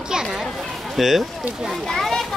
空気穴ある？かなえ？空気穴。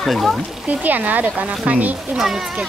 何？何空気穴あるかな？カニ、うん。今見つけて。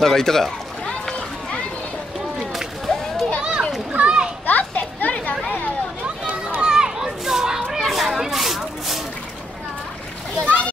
なんかいたか？